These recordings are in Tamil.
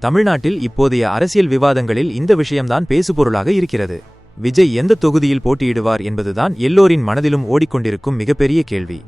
தமிழ்நாட்டில் இப்போதைய அரசியல் விவாதங்களில் இந்த விஷயம்தான் பேசுபொருளாக இருக்கிறது. விஜய் எந்த தொகுதியில் போட்டியிடுவார் என்பதுதான் எல்லோரின் மனதிலும் ஓடிக்கொண்டிருக்கும் மிகப்பெரிய கேள்வி.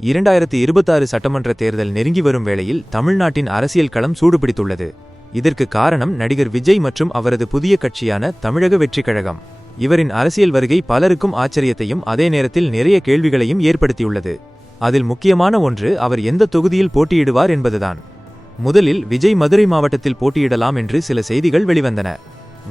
இரண்டாயிரத்தி இருபத்தாறு சட்டமன்ற தேர்தல் நெருங்கி வரும் வேளையில் தமிழ்நாட்டின் அரசியல் களம் சூடுபிடித்துள்ளது. இதற்கு காரணம் நடிகர் விஜய் மற்றும் அவரது புதிய கட்சியான தமிழக வெற்றிக் கழகம். இவரின் அரசியல் வருகை பலருக்கும் ஆச்சரியத்தையும் அதே நேரத்தில் நிறைய கேள்விகளையும் ஏற்படுத்தியுள்ளது. அதில் முக்கியமான ஒன்று அவர் எந்த தொகுதியில் போட்டியிடுவார் என்பதுதான். முதலில் விஜய் மதுரை மாவட்டத்தில் போட்டியிடலாம் என்று சில செய்திகள் வெளிவந்தன.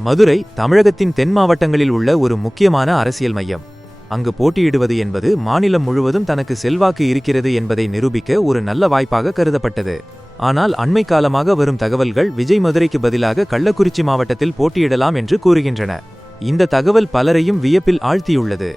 மதுரை தமிழகத்தின் தென் மாவட்டங்களில் உள்ள ஒரு முக்கியமான அரசியல் மையம். அங்கு போட்டியிடுவது என்பது மாநிலம் முழுவதும் தனக்கு செல்வாக்கு இருக்கிறது என்பதை நிரூபிக்க ஒரு நல்ல வாய்ப்பாக கருதப்பட்டது. ஆனால் அண்மை காலமாக வரும் தகவல்கள் விஜய் மதுரைக்கு பதிலாக கள்ளக்குறிச்சி மாவட்டத்தில் போட்டியிடலாம் என்று கூறுகின்றன. இந்த தகவல் பலரையும் வியப்பில் ஆழ்த்தியுள்ளது.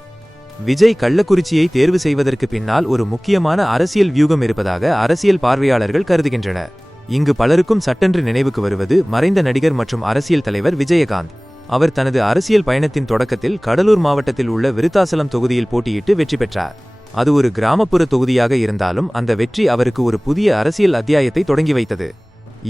விஜய் கள்ளக்குறிச்சியை தேர்வு செய்வதற்கு பின்னால் ஒரு முக்கியமான அரசியல் வியூகம் இருப்பதாக அரசியல் பார்வையாளர்கள் கருதுகின்றனர். இங்கு பலருக்கும் சட்டென்று நினைவுக்கு வருவது மறைந்த நடிகர் மற்றும் அரசியல் தலைவர் விஜயகாந்த். அவர் தனது அரசியல் பயணத்தின் தொடக்கத்தில் கடலூர் மாவட்டத்தில் உள்ள விருத்தாசலம் தொகுதியில் போட்டியிட்டு வெற்றி பெற்றார். அது ஒரு கிராமப்புற தொகுதியாக இருந்தாலும் அந்த வெற்றி அவருக்கு ஒரு புதிய அரசியல் அத்தியாயத்தை தொடங்கி வைத்தது.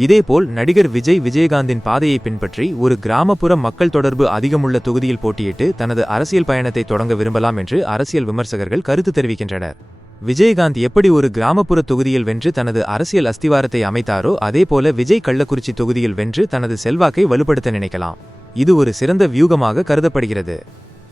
இதேபோல் நடிகர் விஜய் விஜயகாந்தின் பாதையை பின்பற்றி ஒரு கிராமப்புற மக்கள் தொடர்பு அதிகமுள்ள தொகுதியில் போட்டியிட்டு தனது அரசியல் பயணத்தை தொடங்க விரும்பலாம் என்று அரசியல் விமர்சகர்கள் கருத்து தெரிவிக்கின்றனர். விஜயகாந்த் எப்படி ஒரு கிராமப்புற தொகுதியில் வென்று தனது அரசியல் அஸ்திவாரத்தை அமைத்தாரோ அதேபோல விஜய் கள்ளக்குறிச்சி தொகுதியில் வென்று தனது செல்வாக்கை வலுப்படுத்த நினைக்கலாம். இது ஒரு சிறந்த வியூகமாக கருதப்படுகிறது.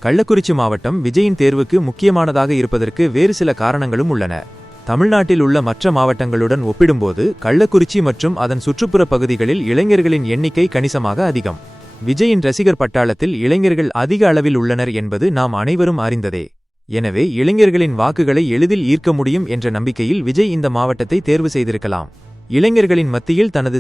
கள்ளக்குறிச்சி மாவட்டம் விஜயின் தேர்வுக்கு முக்கியமானதாக இருப்பதற்கு வேறு சில காரணங்களும் உள்ளன. தமிழ்நாட்டில் உள்ள மற்ற மாவட்டங்களுடன் ஒப்பிடும்போது கள்ளக்குறிச்சி மற்றும் அதன் சுற்றுப்புற பகுதிகளில் இளைஞர்களின் எண்ணிக்கை கணிசமாக அதிகம். விஜயின் ரசிகர் பட்டாளத்தில் இளைஞர்கள் அதிக அளவில் உள்ளனர் என்பது நாம் அனைவரும் அறிந்ததே. எனவே இளைஞர்களின் வாக்குகளை எளிதில் ஈர்க்க முடியும் என்ற நம்பிக்கையில் விஜய் இந்த மாவட்டத்தை தேர்வு செய்திருக்கலாம். இளைஞர்களின் மத்தியில் தனது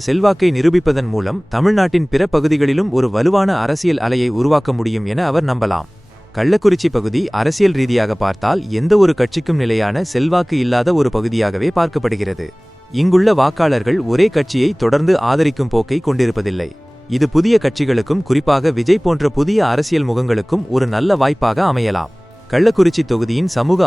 செல்வாக்கை நிரூபிப்பதன் மூலம் தமிழ்நாட்டின் பிற பகுதிகளிலும் ஒரு வலுவான அரசியல் அலையை உருவாக்க முடியும் என அவர் நம்பலாம். கள்ளக்குறிச்சி பகுதி அரசியல் ரீதியாக பார்த்தால் எந்த ஒரு கட்சிக்கும் நிலையான செல்வாக்கு இல்லாத ஒரு பகுதியாகவே பார்க்கப்படுகிறது. இங்குள்ள வாக்காளர்கள் ஒரே கட்சியை தொடர்ந்து ஆதரிக்கும் போக்கை கொண்டிருப்பதில்லை. இது புதிய கட்சிகளுக்கும் குறிப்பாக விஜய் போன்ற புதிய அரசியல் முகங்களுக்கும் ஒரு நல்ல வாய்ப்பாக அமையலாம். கள்ளக்குறிச்சி தொகுதியின் சமூக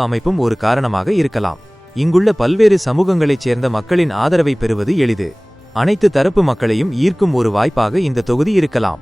அமைப்பும் ஒரு காரணமாக இருக்கலாம். இங்குள்ள பல்வேறு சமூகங்களைச் சேர்ந்த மக்களின் ஆதரவை பெறுவது எளிது. அனைத்து தரப்பு மக்களையும் ஈர்க்கும் ஒரு வாய்ப்பாக இந்த தொகுதி இருக்கலாம்.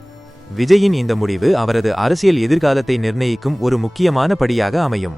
விஜயின் இந்த முடிவு அவரது அரசியல் எதிர்காலத்தை நிர்ணயிக்கும் ஒரு முக்கியமான படியாக அமையும்.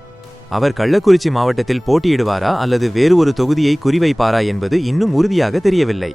அவர் கள்ளக்குறிச்சி மாவட்டத்தில் போட்டியிடுவாரா அல்லது வேறு ஒரு தொகுதியை குறிவைப்பாரா என்பது இன்னும் உறுதியாக தெரியவில்லை.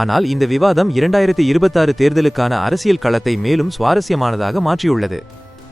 ஆனால் இந்த விவாதம் இரண்டாயிரத்தி இருபத்தாறு தேர்தலுக்கான அரசியல் களத்தை மேலும் சுவாரஸ்யமானதாக மாற்றியுள்ளது.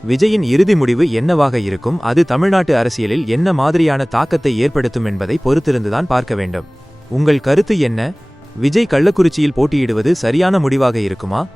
விஜயின் இறுதி முடிவு என்னவாக இருக்கும்? அது தமிழ்நாட்டு அரசியலில் என்ன மாதிரியான தாக்கத்தை ஏற்படுத்தும் என்பதை பொறுத்திருந்துதான் பார்க்க வேண்டும். உங்கள் கருத்து என்ன? விஜய் கள்ளக்குறிச்சியில் போட்டியிடுவது சரியான முடிவாக இருக்குமா?